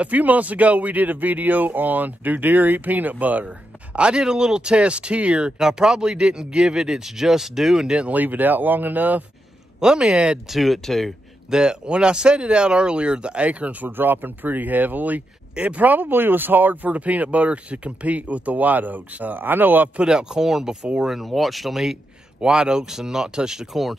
A few months ago, we did a video on do deer eat peanut butter. I did a little test here, and I probably didn't give it its just due and didn't leave it out long enough. Let me add to it too, that when I set it out earlier, the acorns were dropping pretty heavily. It probably was hard for the peanut butter to compete with the white oaks. Uh, I know I've put out corn before and watched them eat white oaks and not touch the corn.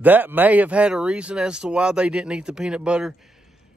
That may have had a reason as to why they didn't eat the peanut butter.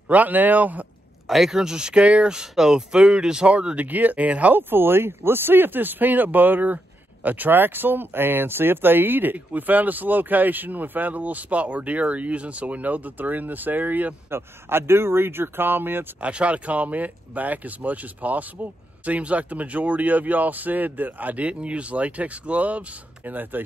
Right now, acorns are scarce, so food is harder to get. And hopefully, let's see if this peanut butter attracts them and see if they eat it. We found us a location. We found a little spot where deer are using, so we know that they're in this area. No, I do read your comments. I try to comment back as much as possible. Seems like the majority of y'all said that I didn't use latex gloves and that they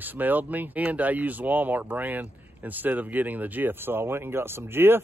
smelled me. And I used Walmart brand instead of getting the Jif. So I went and got some Jif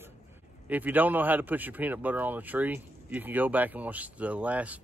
if you don't know how to put your peanut butter on the tree, you can go back and watch the last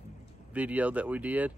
video that we did.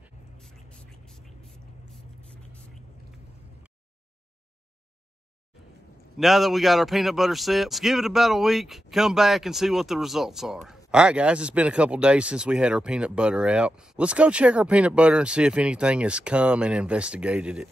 Now that we got our peanut butter set, let's give it about a week, come back and see what the results are. All right, guys, it's been a couple days since we had our peanut butter out. Let's go check our peanut butter and see if anything has come and investigated it.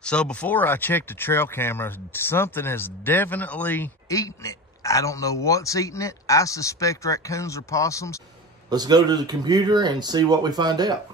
So before I check the trail camera, something has definitely eaten it. I don't know what's eating it. I suspect raccoons or possums. Let's go to the computer and see what we find out.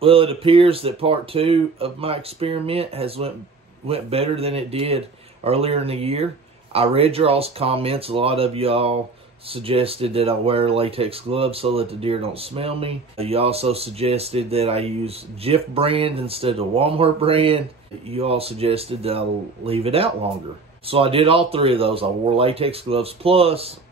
Well, it appears that part two of my experiment has went went better than it did earlier in the year. I read your all's comments. A lot of y'all suggested that I wear latex gloves so that the deer don't smell me. You also suggested that I use Jif brand instead of Walmart brand. You all suggested that I'll leave it out longer. So I did all three of those. I wore latex gloves. Plus,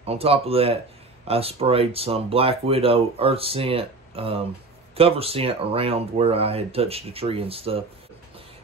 on top of that, I sprayed some Black Widow Earth Scent um, cover scent around where I had touched the tree and stuff.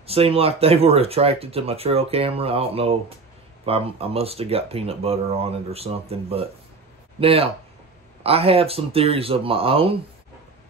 Seemed like they were attracted to my trail camera. I don't know if I, I must have got peanut butter on it or something. But now, I have some theories of my own.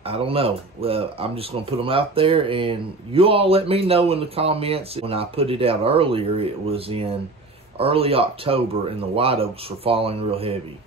I don't know. Well, I'm just going to put them out there. And you all let me know in the comments. When I put it out earlier, it was in early October and the white oaks were falling real heavy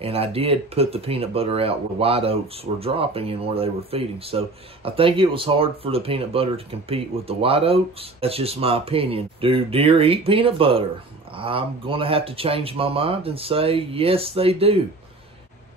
and I did put the peanut butter out where white oaks were dropping and where they were feeding. So I think it was hard for the peanut butter to compete with the white oaks. That's just my opinion. Do deer eat peanut butter? I'm going to have to change my mind and say yes, they do.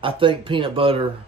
I think peanut butter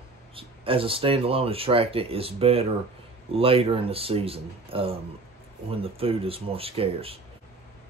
as a standalone attractant is better later in the season um, when the food is more scarce.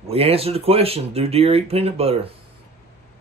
We answered the question, do deer eat peanut butter?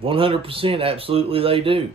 100% absolutely they do.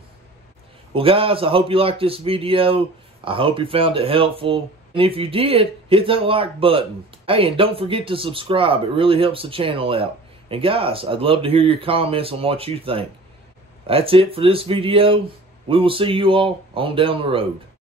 Well, guys, I hope you liked this video. I hope you found it helpful. And if you did, hit that like button. Hey, and don't forget to subscribe. It really helps the channel out. And guys, I'd love to hear your comments on what you think. That's it for this video. We will see you all on down the road.